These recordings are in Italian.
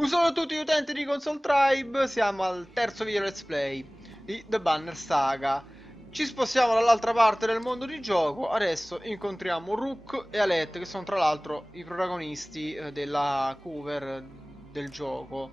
Un saluto a tutti gli utenti di Console Tribe, siamo al terzo video let's play di The Banner Saga. Ci spostiamo dall'altra parte del mondo di gioco, adesso incontriamo Rook e Alette che sono tra l'altro i protagonisti eh, della cover del gioco.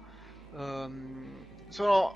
Um, sono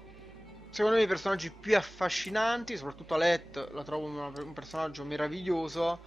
secondo me i personaggi più affascinanti, soprattutto Alette la trovo un personaggio meraviglioso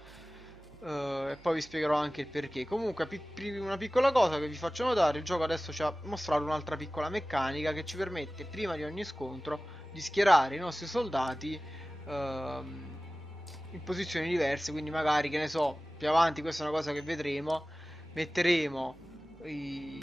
Uh, e poi vi spiegherò anche il perché. Comunque, una piccola cosa che vi faccio notare, il gioco adesso ci ha mostrato un'altra piccola meccanica che ci permette, prima di ogni scontro, di schierare i nostri soldati uh, in posizioni diverse, quindi magari, che ne so, più avanti, questa è una cosa che vedremo, metteremo i,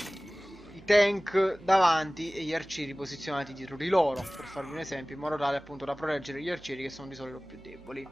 i tank davanti e gli arcieri posizionati dietro di loro, per farvi un esempio, in modo tale appunto da proteggere gli arcieri che sono di solito più deboli.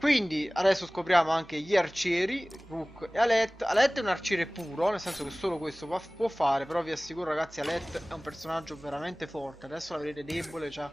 Quindi adesso scopriamo anche gli arcieri, Rook e Alet. Alet è un arciere puro, nel senso che solo questo può fare, però vi assicuro ragazzi Alet è un personaggio veramente forte. Adesso la vedete debole, ha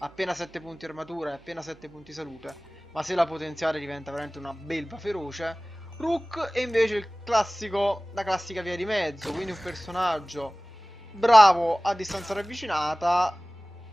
appena 7 punti armatura e appena 7 punti salute. Ma se la potenziate diventa veramente una belva feroce. Rook è invece classico, la classica via di mezzo, quindi un personaggio bravo a distanza ravvicinata,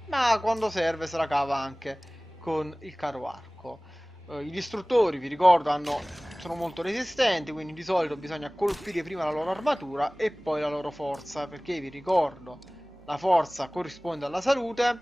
ma quando serve se la cava anche con il caro arco. Uh, I distruttori, vi ricordo, hanno, sono molto resistenti, quindi di solito bisogna colpire prima la loro armatura e poi la loro forza, perché vi ricordo, la forza corrisponde alla salute,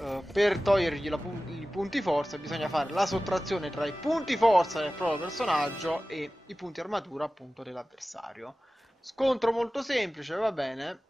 uh, per togliergli pu i punti forza bisogna fare la sottrazione tra i punti forza del proprio personaggio e i punti armatura appunto dell'avversario. Scontro molto semplice, va bene,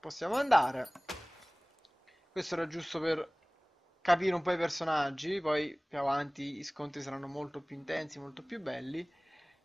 possiamo andare. Questo era giusto per capire un po' i personaggi, poi più avanti i scontri saranno molto più intensi, molto più belli.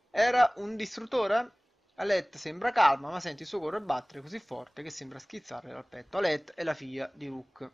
Era un distruttore? Alette sembra calma, ma sente il suo cuore battere così forte che sembra schizzarle dal petto. Alette è la figlia di Rook.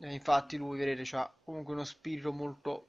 E infatti lui, vedete, ha comunque uno spirito molto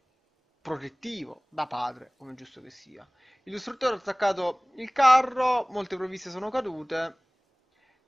protettivo da padre, come giusto che sia. Il distruttore ha attaccato il carro, molte provviste sono cadute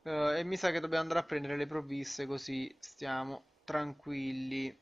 eh, e mi sa che dobbiamo andare a prendere le provviste così stiamo tranquilli.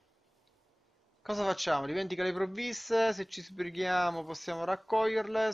Cosa facciamo? Dimentica le provviste, se ci sbrighiamo possiamo raccoglierle,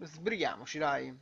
sbrighiamoci dai.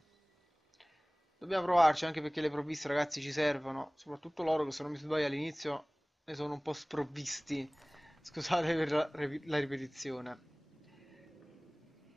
Dobbiamo provarci anche perché le provviste ragazzi ci servono, soprattutto loro che se non mi sbaglio all'inizio ne sono un po' sprovvisti. Scusate per la, la ripetizione.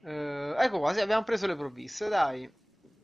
Uh, ecco qua, sì, abbiamo preso le provviste, dai.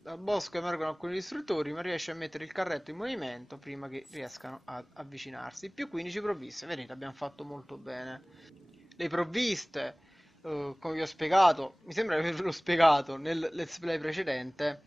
Dal bosco emergono alcuni distruttori, ma riesce a mettere il carretto in movimento prima che riescano ad avvicinarsi. Più 15 provviste, vedete, abbiamo fatto molto bene. Le provviste, uh, come vi ho spiegato, mi sembra di avervelo spiegato nel let's play precedente,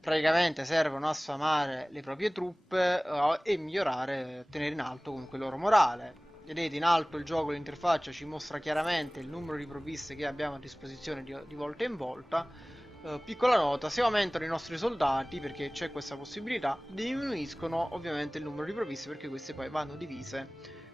praticamente servono a sfamare le proprie truppe uh, e migliorare, tenere in alto comunque il loro morale. Vedete in alto il gioco, l'interfaccia ci mostra chiaramente il numero di provviste che abbiamo a disposizione di, di volta in volta Uh, piccola nota, se aumentano i nostri soldati, perché c'è questa possibilità, diminuiscono ovviamente il numero di provviste perché queste poi vanno divise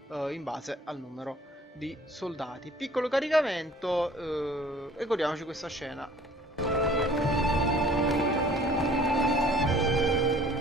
uh, in base al numero di soldati. Piccolo caricamento uh, e godiamoci questa scena.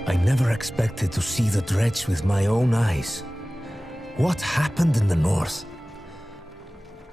I never expected to see the dredge with my own eyes. What happened in the north?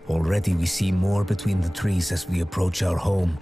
Already we see more between the trees as we approach our home.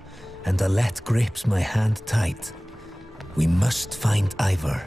And Alette grips my hand tight. We must find Ivor.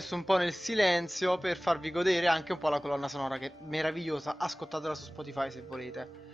Messo un po' nel silenzio per farvi godere anche un po' la colonna sonora che è meravigliosa, ascoltatela su Spotify se volete.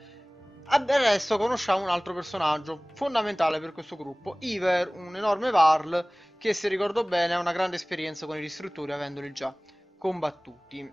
Adesso conosciamo un altro personaggio fondamentale per questo gruppo, Iver, un enorme Varl che se ricordo bene ha una grande esperienza con i distruttori avendoli già combattuti.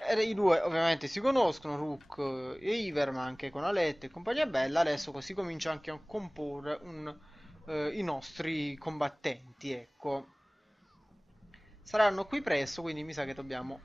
E I due ovviamente si conoscono, Rook e Iver, ma anche con Alette e compagnia bella, adesso così comincia anche a comporre un eh, i nostri combattenti, ecco. Saranno qui presto, quindi mi sa che dobbiamo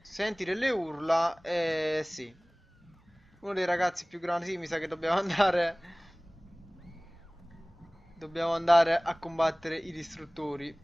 sentire le urla. Eh, sì. Uno dei ragazzi più grandi, sì, mi sa che dobbiamo andare... Dobbiamo andare a combattere i distruttori.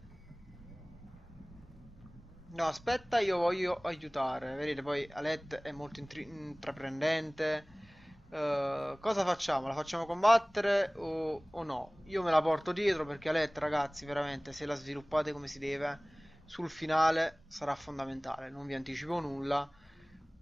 No, aspetta, io voglio aiutare. Vedete, poi Alet è molto intraprendente. Uh, cosa facciamo? La facciamo combattere o, o, no? Io me la porto dietro perché Alet, ragazzi, veramente, se la sviluppate come si deve, sul finale sarà fondamentale. Non vi anticipo nulla.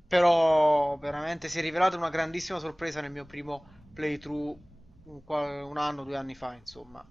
Però veramente si è rivelata una grandissima sorpresa nel mio primo playthrough un, un anno, due anni fa, insomma.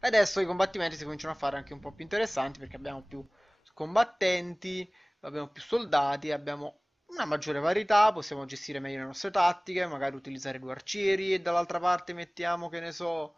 E adesso i combattimenti si cominciano a fare anche un po' più interessanti perché abbiamo più combattenti, abbiamo più soldati, abbiamo una maggiore varietà, possiamo gestire meglio le nostre tattiche, magari utilizzare due arcieri e dall'altra parte mettiamo, che ne so,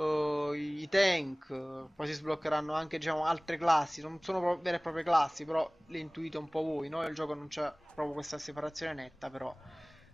uh, i tank, poi si sbloccheranno anche diciamo altre classi, non sono vere e proprie classi, però le intuite un po' voi, no? Il gioco non c'è proprio questa separazione netta, però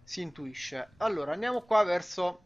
si intuisce. Allora, andiamo qua verso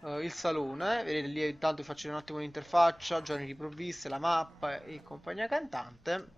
uh, il salone, vedete lì intanto vi faccio un attimo l'interfaccia, giorni di provviste, la mappa e compagnia cantante.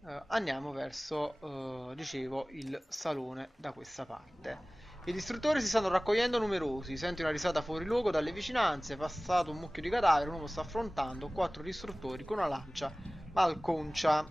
Uh, andiamo verso, uh, dicevo, il salone da questa parte. I distruttori si stanno raccogliendo numerosi, senti una risata fuori luogo dalle vicinanze, passato un mucchio di cadaveri, un uomo sta affrontando quattro distruttori con una lancia malconcia.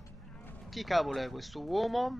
Chi cavolo è questo uomo?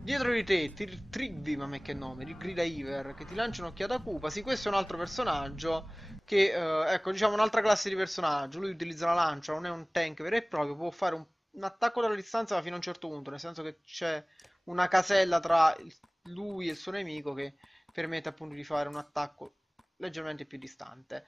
Dietro di te, Trigvi, ma me che nome, Grida Iver, che ti lancia un'occhiata cupa. Sì, questo è un altro personaggio che, eh, ecco, diciamo un'altra classe di personaggio. Lui utilizza la lancia, non è un tank vero e proprio, può fare un, un attacco dalla distanza ma fino a un certo punto, nel senso che c'è una casella tra lui e il suo nemico che permette appunto di fare un attacco leggermente più distante.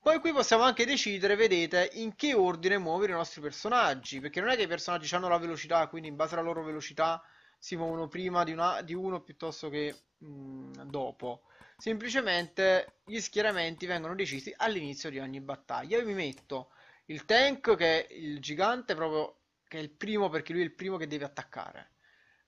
Poi qui possiamo anche decidere, vedete, in che ordine muovere i nostri personaggi, perché non è che i personaggi hanno la velocità, quindi in base alla loro velocità si muovono prima di, una, di uno piuttosto che mh, mm, dopo. Semplicemente gli schieramenti vengono decisi all'inizio di ogni battaglia. Io mi metto il tank che è il gigante proprio che è il primo perché lui è il primo che deve attaccare.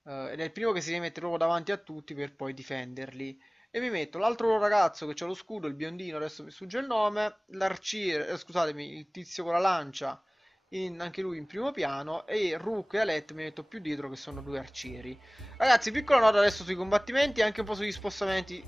Uh, ed è il primo che si deve mettere proprio davanti a tutti per poi difenderli. E mi metto l'altro ragazzo che ha lo scudo, il biondino, adesso mi sfugge il nome, l'arciere, eh, scusatemi, il tizio con la lancia in, anche lui in primo piano e Rook e Alet mi metto più dietro che sono due arcieri ragazzi piccola nota adesso sui combattimenti e anche un po' sugli spostamenti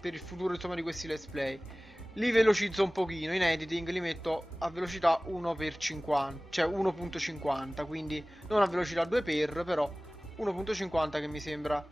per il futuro insomma di questi let's play li velocizzo un pochino in editing li metto a velocità 1 per 50 cioè 1.50 quindi non a velocità 2 per però 1.50 che mi sembra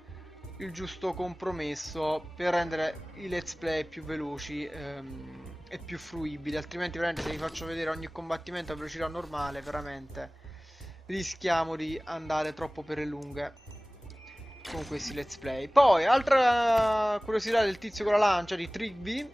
il giusto compromesso per rendere i let's play più veloci ehm, e più fruibili. Altrimenti veramente se vi faccio vedere ogni combattimento a velocità normale veramente rischiamo di andare troppo per le lunghe con questi let's play. Poi altra curiosità del tizio con la lancia di Trigby.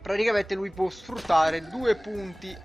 Praticamente lui può sfruttare due punti,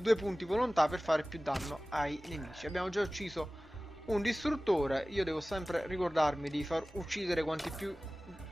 due punti volontà per fare più danno ai nemici. Abbiamo già ucciso un distruttore io devo sempre ricordarmi di far uccidere quanti più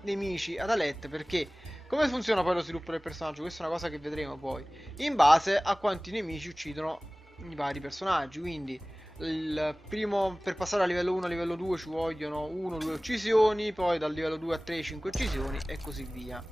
nemici ad Alette perché come funziona poi lo sviluppo del personaggio? Questa è una cosa che vedremo poi in base a quanti nemici uccidono i vari personaggi quindi primo per passare a livello 1 a livello 2 ci vogliono 1-2 uccisioni poi dal livello 2 a 3 5 uccisioni e così via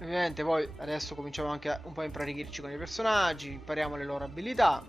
Ovviamente poi adesso cominciamo anche un po' a impratichirci con i personaggi, impariamo le loro abilità.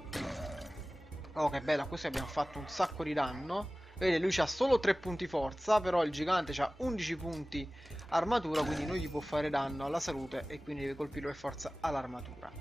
Oh che bella, questo abbiamo fatto un sacco di danno. Vedete, lui ha solo 3 punti forza, però il gigante ha 11 punti armatura, quindi non gli può fare danno alla salute e quindi deve colpire per forza all'armatura.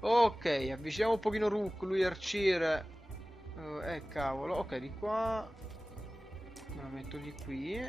Ok, avviciniamo un pochino Rook, lui arciere. Uh, eh cavolo, ok di qua. Me lo metto di qui.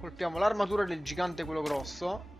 Colpiamo l'armatura del gigante quello grosso.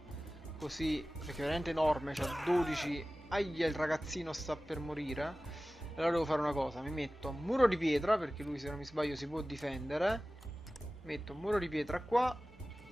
Così, perché è veramente enorme, c'ha 12. Aia, il ragazzino sta per morire. Allora devo fare una cosa, mi metto un muro di pietra, perché lui se non mi sbaglio si può difendere. Metto un muro di pietra qua,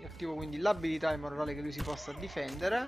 attivo quindi l'abilità in modo tale che lui si possa difendere.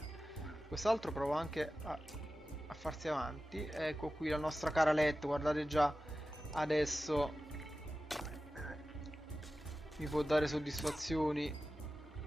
Quest'altro provo anche a, a, farsi avanti. Ecco qui la nostra cara Let, guardate già adesso mi può dare soddisfazioni.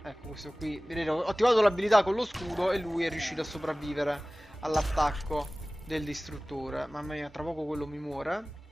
Ecco questo qui, vedete ho attivato l'abilità con lo scudo e lui è riuscito a sopravvivere all'attacco del distruttore. Mamma mia, tra poco quello mi muore.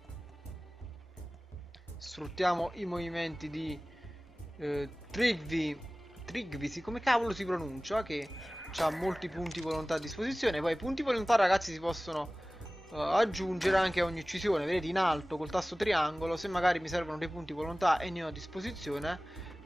Sfruttiamo i movimenti di eh, Trigvi. Trigvi, sì, come cavolo si pronuncia? Che ha molti punti volontà a disposizione. Poi i punti volontà, ragazzi, si possono uh, aggiungere anche a ogni uccisione. Vedete in alto col tasto triangolo. Se magari mi servono dei punti volontà e ne ho a disposizione,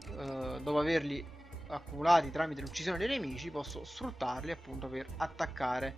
uh, dopo averli accumulati tramite l'uccisione dei nemici, posso sfruttarli appunto per attaccare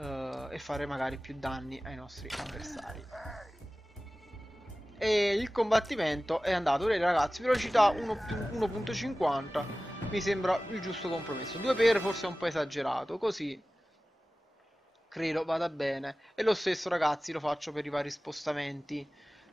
uh, e fare magari più danni ai nostri avversari. E il combattimento è andato, vedete ragazzi, velocità 1.50 mi sembra il giusto compromesso. 2 per forse è un po' esagerato, così credo vada bene. E lo stesso ragazzi lo faccio per i vari spostamenti.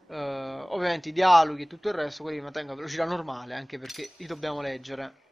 Uh, ovviamente i dialoghi e tutto il resto, quelli mantengo a velocità normale, anche perché li dobbiamo leggere.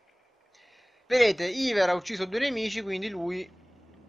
Vedete, Iver ha ucciso due nemici, quindi lui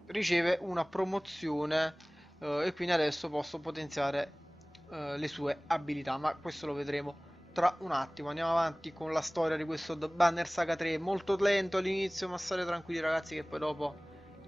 riceve una promozione uh, e quindi adesso posso potenziare uh, le sue abilità, ma questo lo vedremo tra un attimo. Andiamo avanti con la storia di questo Banner Saga 3, molto lento all'inizio, ma state tranquilli ragazzi che poi dopo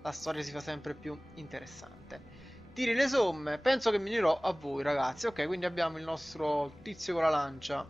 la storia si fa sempre più interessante. Tiri le somme, penso che mi dirò a voi ragazzi. Ok, quindi abbiamo il nostro tizio con la lancia.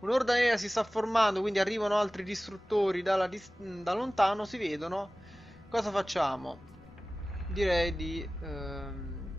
Un'orda nera si sta formando, quindi arrivano altri distruttori da lontano, si vedono. Cosa facciamo? Direi di... Ehm...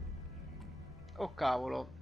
Oh cavolo.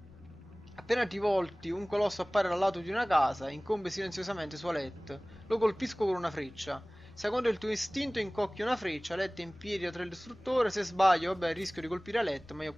Appena ti volti, un colosso appare dal lato di una casa, incombe silenziosamente su Alette. Lo colpisco con una freccia. Secondo il tuo istinto incocchi una freccia, Let in piedi dietro il distruttore, se sbaglio, vabbè, rischio di colpire Let, ma io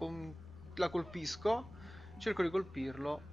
la colpisco, cerco di colpirlo,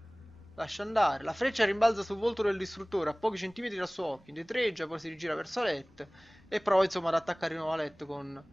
lascia andare, la freccia rimbalza sul volto del distruttore a pochi centimetri dal suo occhio, indetreggia, poi si rigira verso Let e prova insomma ad attaccare di nuovo Let con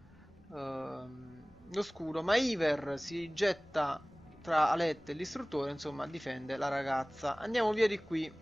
uh, lo scudo, ma Iver si getta tra Alette e l'istruttore, insomma, difende la ragazza. Andiamo via di qui.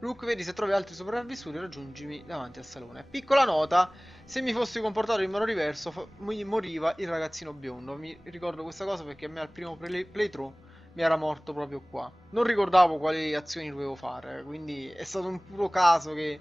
Luke, vedi se trovi altri sopravvissuti, raggiungimi davanti al salone. Piccola nota, se mi fossi comportato in modo diverso, moriva il ragazzino biondo. Mi ricordo questa cosa perché a me al primo play playthrough mi era morto proprio qua. Non ricordavo quali azioni dovevo fare, quindi è stato un puro caso che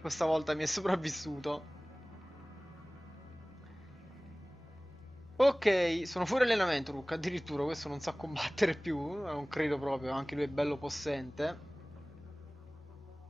questa volta mi è sopravvissuto. Ok, sono fuori allenamento Luke, addirittura questo non sa combattere più, non credo proprio, anche lui è bello possente.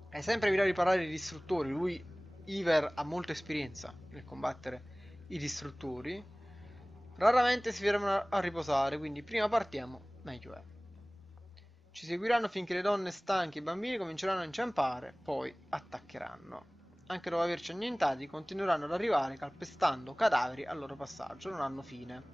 È sempre evitare di parlare di distruttori. Lui, Iver, ha molta esperienza nel combattere i distruttori. Raramente si fermano a riposare, quindi prima partiamo, meglio è. Ci seguiranno finché le donne stanche e i bambini cominceranno a inciampare, poi attaccheranno. Anche dopo averci annientati, continueranno ad arrivare calpestando cadaveri al loro passaggio, non hanno fine.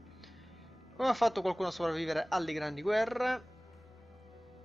Come ha fatto qualcuno a sopravvivere alle grandi guerre?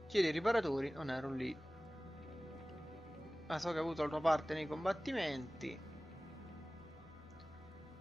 Chiedi ai riparatori, non ero lì. Ma so che ha avuto la tua parte nei combattimenti.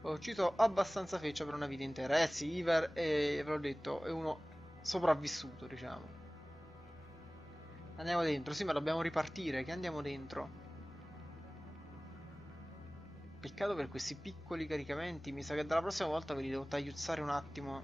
Ho ucciso abbastanza feccia per una vita intera. Eh sì, Iver è, ve l'ho detto, è uno sopravvissuto, diciamo. Andiamo dentro. Sì, ma dobbiamo ripartire. Che andiamo dentro? Peccato per questi piccoli caricamenti. Mi sa che dalla prossima volta ve li devo tagliuzzare un attimo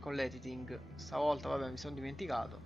con l'editing. Stavolta, vabbè, mi sono dimenticato.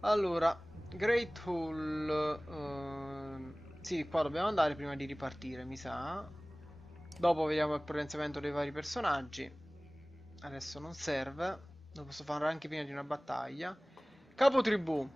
Allora, Great Hall... Uh, sì, qua dobbiamo andare prima di ripartire, mi sa. Dopo vediamo il potenziamento dei vari personaggi. Adesso non serve. Lo posso fare anche prima di una battaglia. Capo tribù.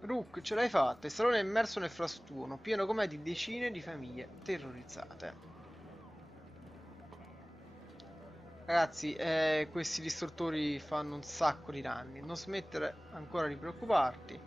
Rook, ce l'hai fatta. Il salone è immerso nel frastuono, pieno com'è di decine di famiglie terrorizzate. Ragazzi, eh, questi distruttori fanno un sacco di danni. Non smettere ancora di preoccuparti.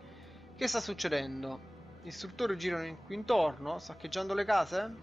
Che sta succedendo? Gli istruttori girano qui intorno, saccheggiando le case?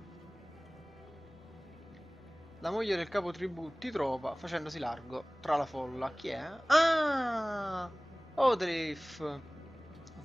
La moglie del capo tribù ti trova facendosi largo tra la folla. Chi è? Ah! Odleif.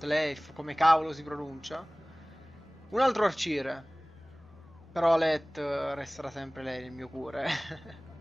Odleif, come cavolo si pronuncia? Un altro arciere. Però Let resterà sempre lei nel mio cuore.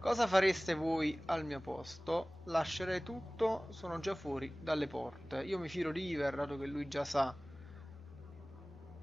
Cosa fareste voi al mio posto? Lascerei tutto, sono già fuori dalle porte. Io mi fido di Iver, dato che lui già sa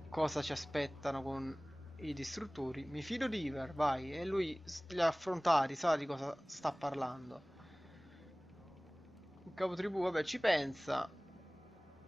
cosa ci aspettano con i distruttori. Mi fido di Iver, vai. E lui li ha affrontati, sa di cosa sta parlando. Il capo tribù, vabbè, ci pensa.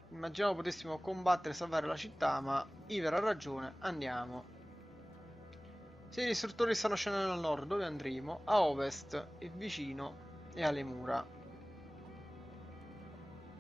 Immaginiamo potessimo combattere e salvare la città, ma Iver ha ragione, andiamo. Se i distruttori stanno scendendo al nord, dove andremo? A ovest, e vicino, e alle mura.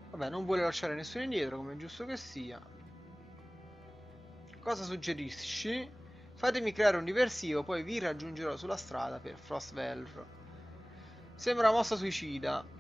Vabbè, non vuole lasciare nessuno indietro, come è giusto che sia. Cosa suggerisci? Fatemi creare un diversivo, poi vi raggiungerò sulla strada per Frostvelve. Sembra una mossa suicida.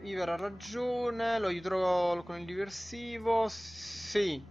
Iver ha ragione, lo aiuterò con il diversivo. Sì,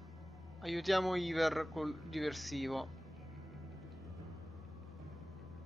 aiutiamo Iver col diversivo.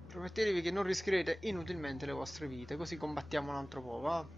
Promettetevi che non rischierete inutilmente le vostre vite, così combattiamo un altro po', va?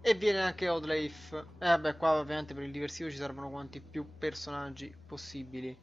E viene anche. E eh, vabbè, qua ovviamente per il diversivo ci servono quanti più personaggi possibili.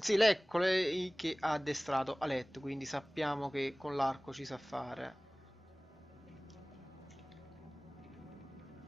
Sì, ecco lei che ha addestrato Alet, quindi sappiamo che con l'arco ci sa fare.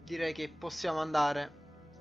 Direi che possiamo andare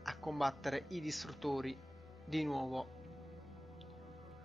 a combattere i distruttori di nuovo.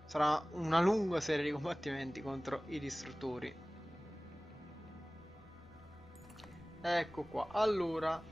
Sarà una lunga serie di combattimenti contro i distruttori. Ecco qua. Allora,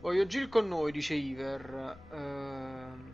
voglio Gil con noi, dice Iver. Ehm...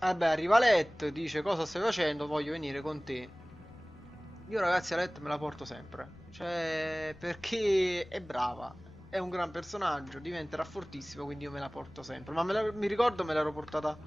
Vabbè, arriva Let, dice cosa stai facendo, voglio venire con te. Io ragazzi a Let me la porto sempre. Cioè, perché è brava. È un gran personaggio, diventerà fortissimo, quindi io me la porto sempre. Ma la, mi ricordo me l'ero portata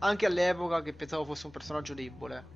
anche all'epoca che pensavo fosse un personaggio debole.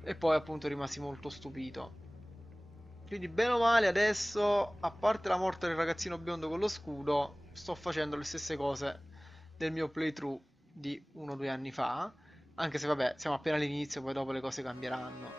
E poi appunto rimasi molto stupito. Quindi bene o male adesso, a parte la morte del ragazzino biondo con lo scudo, sto facendo le stesse cose del mio playthrough di uno o due anni fa. Anche se vabbè, siamo appena all'inizio, poi dopo le cose cambieranno.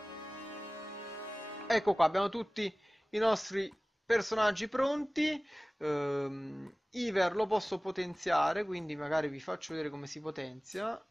Ecco qua, abbiamo tutti i nostri personaggi pronti. Um, Iver lo posso potenziare, quindi magari vi faccio vedere come si potenzia.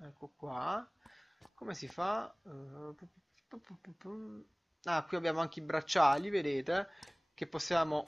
Ecco qua. Come si fa? Uh, Ah, qui abbiamo anche i bracciali, vedete, che possiamo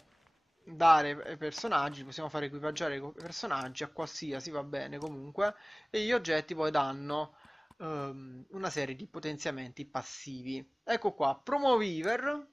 dare ai personaggi, possiamo fare equipaggiare i personaggi a qualsiasi, va bene comunque, e gli oggetti poi danno um, una serie di potenziamenti passivi. Ecco qua, Promoviver,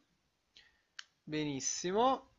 benissimo,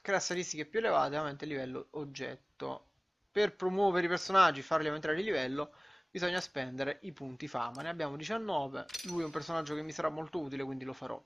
caratteristiche più elevate, aumenta il livello oggetto. Per promuovere i personaggi, farli aumentare di livello, bisogna spendere i punti fama. Ne abbiamo 19. Lui è un personaggio che mi sarà molto utile, quindi lo farò.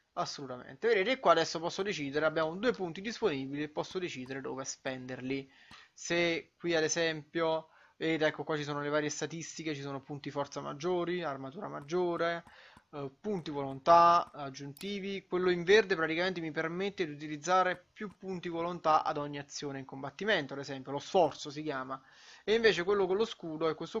Assolutamente. Vedete, qua adesso posso decidere, abbiamo due punti disponibili posso decidere dove spenderli. Se qui ad esempio, vedete, ecco qua ci sono le varie statistiche, ci sono punti forza maggiori, armatura maggiore, eh, punti volontà aggiuntivi. Quello in verde praticamente mi permette di utilizzare più punti volontà ad ogni azione in combattimento, ad esempio lo sforzo si chiama. E invece quello con lo scudo e questo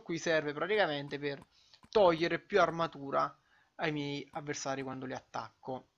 qui serve praticamente per togliere più armatura ai miei avversari quando li attacco.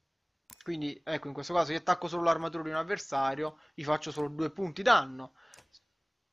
Quindi ecco in questo caso io attacco solo l'armatura di un avversario gli faccio solo due punti danno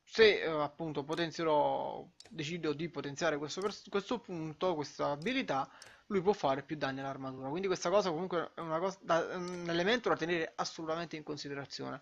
se eh, appunto potenzierò decido di potenziare questo, questo punto questa abilità lui può fare più danni all'armatura quindi questa cosa comunque è cosa da, un elemento da tenere assolutamente in considerazione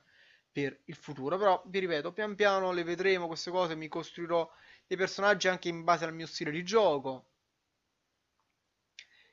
per il futuro. Però vi ripeto, pian piano le vedremo queste cose, mi costruirò dei personaggi anche in base al mio stile di gioco.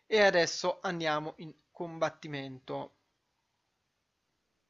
E adesso andiamo in combattimento.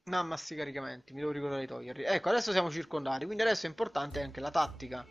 Mamma sti caricamenti, mi devo ricordare di toglierli. Ecco, adesso siamo circondati, quindi adesso è importante anche la tattica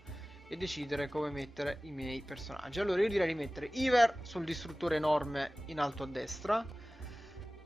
e decidere come mettere i miei personaggi. Allora io direi di mettere Iver sul distruttore enorme in alto a destra.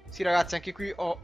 Sì ragazzi, anche qui ho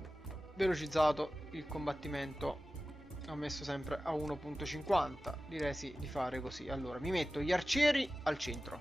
velocizzato il combattimento ho messo sempre a 1.50 direi sì di fare così allora mi metto gli arcieri al centro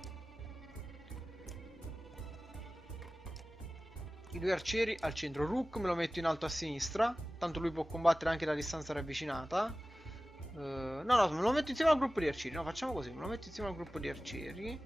i due arcieri al centro. Rook me lo metto in alto a sinistra tanto lui può combattere anche da distanza ravvicinata. Uh, no no me lo metto insieme al gruppo di arcieri. No facciamo così me lo metto insieme al gruppo di arcieri.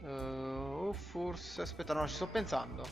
Uh, forse aspetta no ci sto pensando.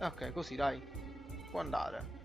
Ok così dai. Può andare.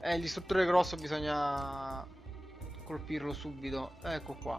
Eh, il distruttore grosso bisogna colpirlo subito. Ecco qua.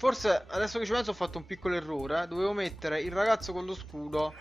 Forse, adesso che ci penso, ho fatto un piccolo errore. Eh. Dovevo mettere il ragazzo con lo scudo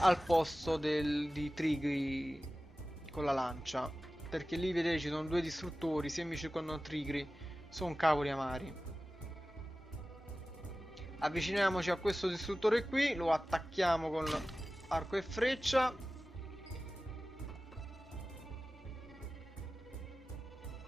al posto del, di Trigri con la lancia. Perché lì, vedete, ci sono due distruttori. Se mi circondano Trigri, sono cavoli amari. Avviciniamoci a questo distruttore qui. Lo attacchiamo con arco e freccia.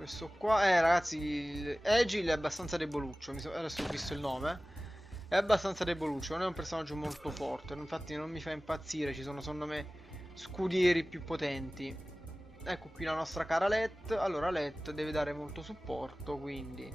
Questo qua, eh ragazzi, Egil è abbastanza deboluccio, so, adesso ho visto il nome. È abbastanza deboluccio, non è un personaggio molto forte, infatti non mi fa impazzire, ci sono secondo me scudieri più potenti. Ecco qui la nostra cara Let, allora Let deve dare molto supporto, quindi...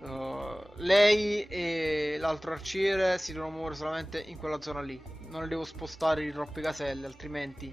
Uh, lei e l'altro arciere si devono muovere solamente in quella zona lì. Non le devo spostare di troppe caselle, altrimenti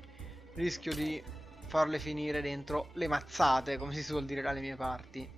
rischio di farle finire dentro le mazzate, come si suol dire dalle mie parti.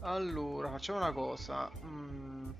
Allora, facciamo una cosa. Mm.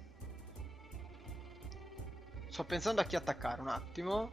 Sto pensando a chi attaccare un attimo.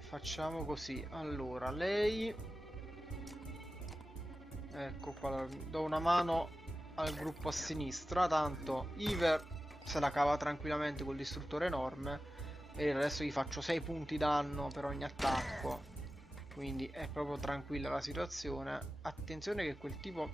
Facciamo così. Allora, lei... Ecco qua, do una mano al gruppo a sinistra. Tanto Iver se la cava tranquillamente col distruttore enorme. E adesso gli faccio 6 punti danno per ogni attacco. Quindi è proprio tranquilla la situazione. Attenzione che quel tipo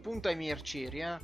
punta ai miei arcieri, eh.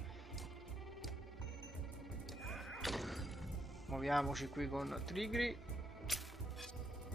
Muoviamoci qui con Trigri.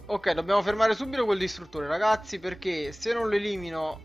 Ok, dobbiamo fermare subito quel distruttore, ragazzi, perché se non lo elimino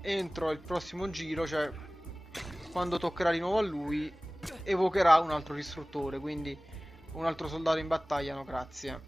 entro il prossimo giro, cioè quando toccherà di nuovo a lui, evocherà un altro distruttore, quindi un altro soldato in battaglia, no grazie.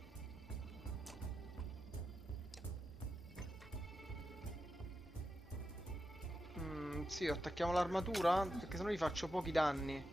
Mm, sì, attacchiamo l'armatura, perché sennò gli faccio pochi danni.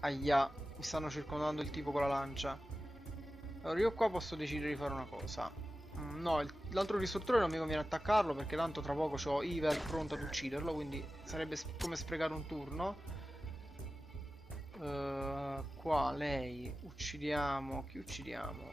Aia, mi stanno circondando il tipo con la lancia. Allora io qua posso decidere di fare una cosa. Mm, no, l'altro distruttore non mi conviene attaccarlo perché tanto tra poco ho Iver pronto ad ucciderlo, quindi sarebbe come sprecare un turno. Uh, qua lei uccidiamo chi uccidiamo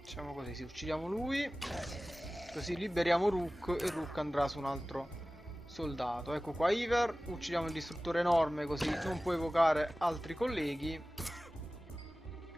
facciamo così sì, uccidiamo lui così liberiamo Rook e Rook andrà su un altro soldato ecco qua Iver uccidiamo il distruttore enorme così non può evocare altri colleghi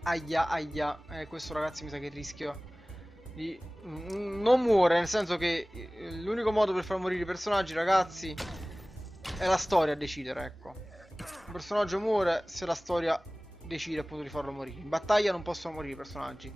Aia, aia. Eh, questo ragazzi mi sa che rischio di... Non muore, nel senso che eh, l'unico modo per far morire i personaggi, ragazzi, è la storia a decidere, ecco. Un personaggio muore se la storia decide appunto di farlo morire. In battaglia non possono morire i personaggi.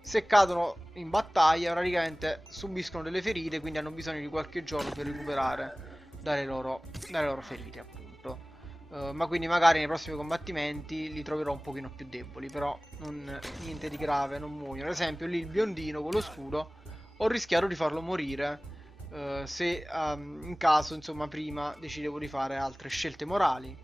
Se cadono in battaglia praticamente subiscono delle ferite, quindi hanno bisogno di qualche giorno per recuperare dalle loro, dalle loro ferite, appunto. Uh, ma quindi magari nei prossimi combattimenti li troverò un pochino più deboli, però non, niente di grave, non muoiono. Ad esempio lì il biondino con lo scudo ho rischiato di farlo morire uh, se um, in caso, insomma, prima decidevo di fare altre scelte morali.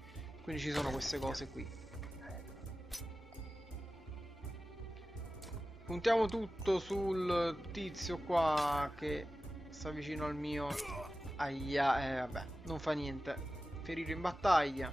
Quindi ci sono queste cose qui. Puntiamo tutto sul tizio qua che sta vicino al mio... Aia, eh vabbè, non fa niente ferito in battaglia.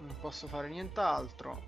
Non posso fare nient'altro.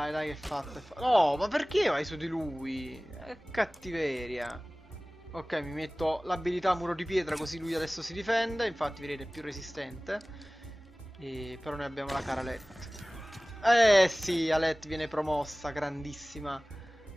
Dai, dai, è fatto, è fatto. No, ma perché vai su di lui? È cattiveria. Ok, mi metto l'abilità muro di pietra così lui adesso si difende. Infatti, vedete, è più resistente. E... Però noi abbiamo la cara Alet. Eh sì, Alet viene promossa, grandissima.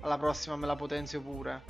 Alla prossima me la potenzio pure.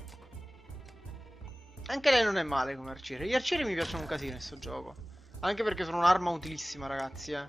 Anche lei non è male come arciere. Gli arcieri mi piacciono un casino in questo gioco. Anche perché sono un'arma utilissima, ragazzi, eh.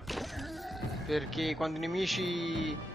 Perché quando i nemici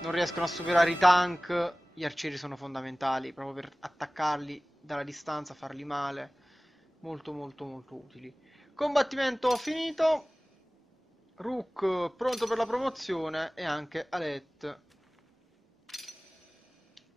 non riescono a superare i tank, gli arcieri sono fondamentali. Proprio per attaccarli dalla distanza, farli male. Molto, molto, molto utili. Combattimento finito. Rook pronto per la promozione e anche Alet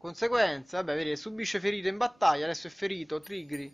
Conseguenze, vabbè, vedi, subisce ferite in battaglia, adesso è ferito, Trigri,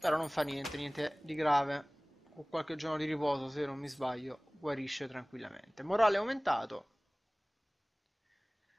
però non fa niente, niente di grave. Con qualche giorno di riposo, se non mi sbaglio, guarisce tranquillamente. Morale aumentato.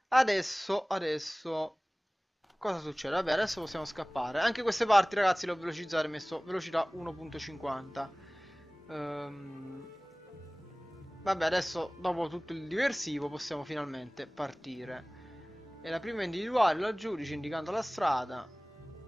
Adesso, adesso... Cosa succede? Vabbè, adesso possiamo scappare. Anche queste parti, ragazzi, le ho velocizzate, messo velocità 1.50. Um... Ehm, vabbè, adesso, dopo tutto il diversivo, possiamo finalmente partire. E la prima individuale la giudice indicando la strada.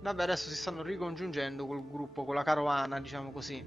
Vabbè, adesso si stanno ricongiungendo col gruppo, con la carovana, diciamo così.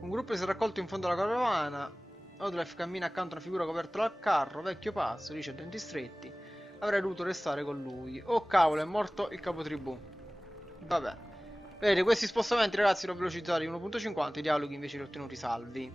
Un gruppo si è raccolto in fondo alla carovana. Odlef cammina accanto a una figura coperta dal carro, vecchio passo, dice a denti stretti. Avrei dovuto restare con lui. Oh cavolo, è morto il capotribù. Vabbè. Vedete, questi spostamenti ragazzi li ho velocizzati 1.50, i dialoghi invece li ho ottenuti salvi.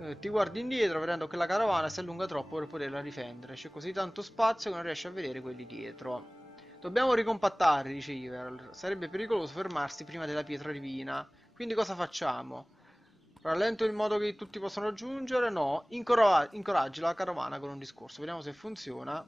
Eh, ti guardi indietro vedendo che la carovana si allunga troppo per poterla difendere. C'è così tanto spazio che non riesci a vedere quelli dietro. Dobbiamo ricompattare, dice Iver. Sarebbe pericoloso fermarsi prima della pietra divina. Quindi cosa facciamo? Rallento in modo che tutti possano raggiungere? No. Incora incoraggi la carovana con un discorso. Vediamo se funziona.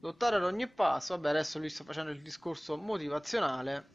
Lottare ad ogni passo. Vabbè, adesso lui sta facendo il discorso motivazionale.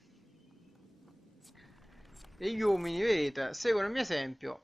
E gli uomini, vedete, seguono il mio esempio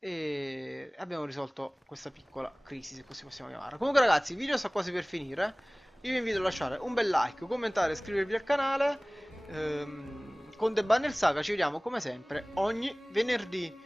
E abbiamo risolto questa piccola crisi, se così possiamo chiamarla. Comunque ragazzi, il video sta quasi per finire. Io vi invito a lasciare un bel like, commentare, iscrivervi al canale. Ehm, con The Banner Saga ci vediamo come sempre ogni venerdì.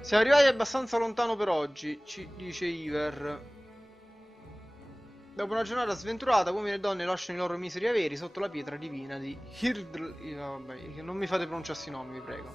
Siamo arrivati abbastanza lontano per oggi, ci dice Iver. Dopo una giornata sventurata, uomini e donne lasciano i loro miseri averi sotto la pietra divina di Hirdl... Vabbè, non mi fate pronunciare i nomi, vi prego.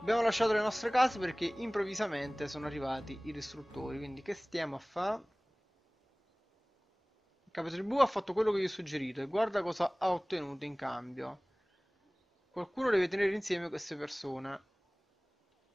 Abbiamo lasciato le nostre case perché improvvisamente sono arrivati i distruttori, quindi che stiamo a fare? Il capo ha fatto quello che gli ho suggerito e guarda cosa ha ottenuto in cambio. Qualcuno deve tenere insieme queste persone.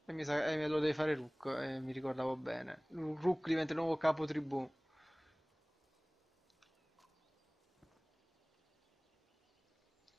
E mi sa eh, lo deve fare Rook, eh, mi ricordavo bene. Rook diventa il nuovo capo tribù.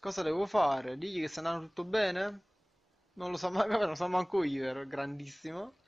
Cosa devo fare? Digli che sta andando tutto bene? Non lo so, ma non lo so manco io, grandissimo.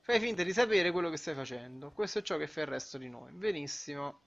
Fai finta di sapere quello che stai facendo. Questo è ciò che fa il resto di noi. Benissimo.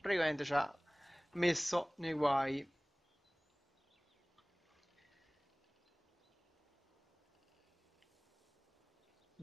Praticamente ci ha messo nei guai.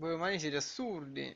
Voi umani siete assurdi.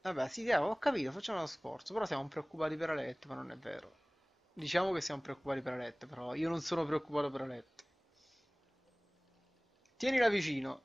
Vabbè, sì, ho capito, facciamo uno sforzo. Però siamo preoccupati per Alette, ma non è vero. Diciamo che siamo preoccupati per Alette, però io non sono preoccupato per Alette. Tienila vicino.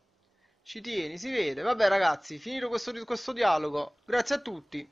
Ci tieni, si vede. Vabbè ragazzi, finito questo, questo dialogo. Grazie a tutti.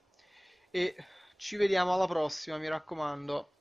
E ci vediamo alla prossima, mi raccomando.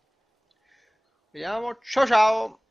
Vediamo. Ciao ciao.